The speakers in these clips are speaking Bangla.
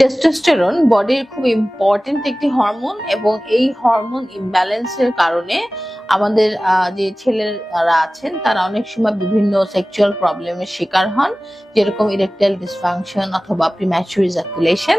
টেস্টোস্টেরন বডির খুব ইম্পর্টেন্ট একটি হরমোন এবং এই হরমোন ইমব্যালেন্সের কারণে আমাদের যে ছেলেরা আছেন, তারা অনেক সময় বিভিন্ন সেক্সুয়াল প্রবলেমের শিকার হন, যেরকম ইরেকটাইল ডিসফাংশন অথবা প্রিম্যাচুর ইজাকুলেশন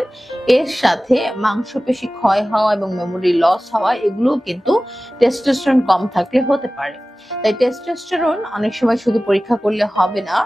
এর সাথে মাংসপেশি ক্ষয় হওয়া এবং মেমোরি লস হওয়া এগুলো কিন্তু টেস্টোস্টেরন কম থাকলে হতে পারে। তাই টেস্টোস্টেরন অনেক সময় শুধু পরীক্ষা করলে হবে না,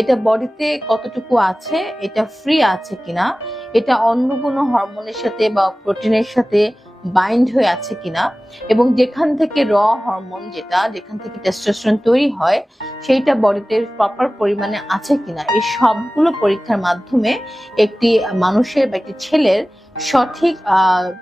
এটা বডিতে কতটুকু আছে, এটা ফ্রি আছে কিনা এটা অন্য কোনো হরমোনের সাথে বা প্রোটিনের সাথে বাইন্ড হয়ে আছে কিনা? এবং যেখান থেকে র হরমোন যেটা, যেখান থেকে টেস্টোস্টেরন তৈরি হয়, সেইটা বডিতে প্রপার পরিমাণে আছে কিনা? এই সবগুলো পরীক্ষার মাধ্যমে একটি মানুষের বা একটি ছেলের সঠিক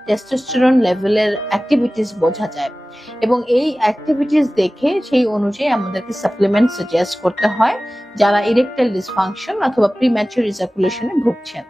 টেস্টোস্টেরন লেভেলের অ্যাক্টিভিটিস বোঝা যায়। এবং এই অ্যাক্টিভিটিস দেখে সেই অনুযায়ী আমাদেরকে সাপ্লিমেন্ট সাজেস্ট করতে হয় যারা ইরেকটাইল ডিসফাংশন অথবা প্রিম্যাচুর ইজাকুলেশনে ভুগছেন।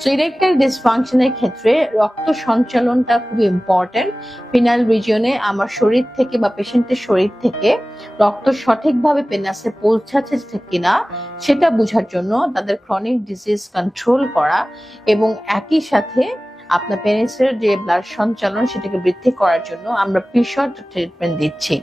সো ইরেকটাইল ডিসফাংশনের ক্ষেত্রে রক্ত সঞ্চালনটা খুবই ইম্পর্টেন্ট ফিনাল রিজিয়নে আমার শরীর থেকে বা পেশেন্টের শরীর থেকে রক্ত সঠিকভাবে পেনাসে পৌঁছাচ্ছে কিনা সেটা বোঝার জন্য তাদের ক্রনিক ডিজিজ কন্ট্রোল করা এবং একই সাথে আপনার পেনিসের যে ব্লাড সঞ্চালন সেটাকে বৃদ্ধি করার জন্য আমরা পিশট ট্রিটমেন্ট দিচ্ছি।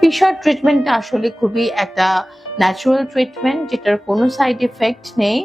পিশট ট্রিটমেন্টটা আসলে খুবই একটা ন্যাচারাল ট্রিটমেন্ট যেটার কোনো সাইড এফেক্ট নেই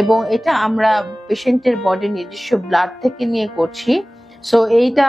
এবং এটা আমরা পেশেন্টের বডির নিজস্ব ব্লাড থেকে নিয়ে করছি। সো এইটা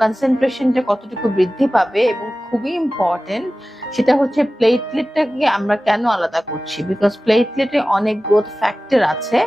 কনসেন্ট্রেশনটা কতটুকু বৃদ্ধি পাবে এবং খুবই ইম্পর্টেন্ট সেটা হচ্ছে প্লেটলেটটাকে আমরা কেন আলাদা করছি? বিকজ প্লেটলেটে অনেক গ্রোথ ফ্যাক্টর আছে।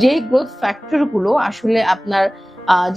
যেই গ্রোথ ফ্যাক্টরগুলো আসলে আপনার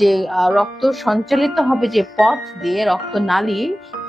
যে রক্ত সঞ্চালিত হবে যে পথ দিয়ে রক্ত নালী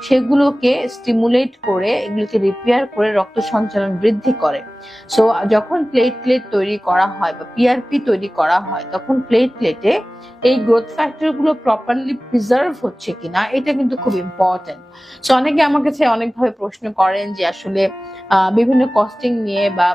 সেগুলোকে স্টিমুলেট করে, এগুলোকে রিপেয়ার করে রক্ত সঞ্চালন বৃদ্ধি করে। সো যখন প্লেটলেট তৈরি করা হয় বা পিআরপি তৈরি করা হয়, তখন প্লেটলেটে এই গ্রোথ ফ্যাক্টরগুলো প্রপারলি প্রিজার্ভ হচ্ছে কিনা, এটা কিন্তু খুব ইম্পর্টেন্ট সো অনেকে আমার কাছে অনেকভাবে প্রশ্ন করেন যে আসলে বিভিন্ন কস্টিং নিয়ে বা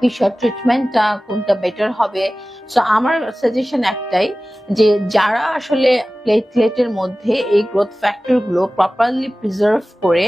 পিসার ট্রিটমেন্টটা কোনটা বেটার হবে? সো আমার সাজেশন একটাই যে যারা আসলে প্লেটলেটের মধ্যে এই গ্রোথ ফ্যাক্টরগুলো প্রপারলি প্রিজার্ভ করে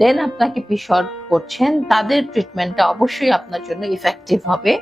দেন আপনাকে পিসর করছেন, তাদের ট্রিটমেন্টটা অবশ্যই আপনার জন্য ইফেক্টিভ হবে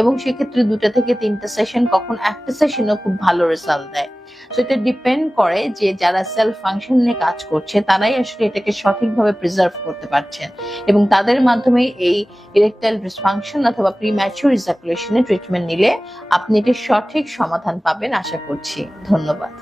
এবং সেক্ষেত্রে দুটো থেকে তিনটা সেশন কখন একটা সেশনও খুব ভালো রেজাল্ট দেয়। সো এটা ডিপেন্ড করে যে যারা সেলফ ফাংশন নিয়ে কাজ করছে, তারাই আসলে এটাকে সঠিকভাবে প্রিজার্ভ করতে পারছেন এবং তাদের মাধ্যমে এই ইরেকটাইল ডিসফাংশন অথবা প্রিম্যাচুর ইজাকুলেশনের ট্রিটমেন্ট নিলে আপনি এটির সঠিক সমাধান পাবেন, আশা করছি। ধন্যবাদ।